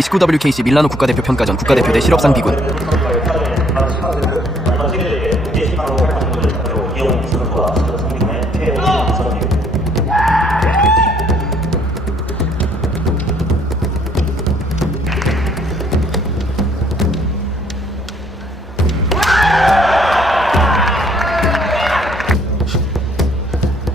29WKC 밀라노 국가대표 평가전 국가대표 대 실업상 비군.